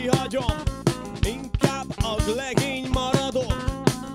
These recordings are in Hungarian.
kihagyom inkább a legény maradok.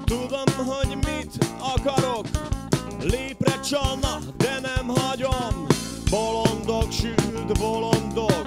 Tudom, hogy mit akarok, lépre csalna, de nem hagyom. Bolondok, sült bolondok,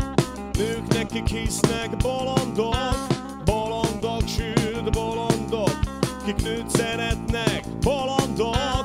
nők nekik hisznek bolondok. Bolondok, sült bolondok, kik nőt szeretnek, bolondok.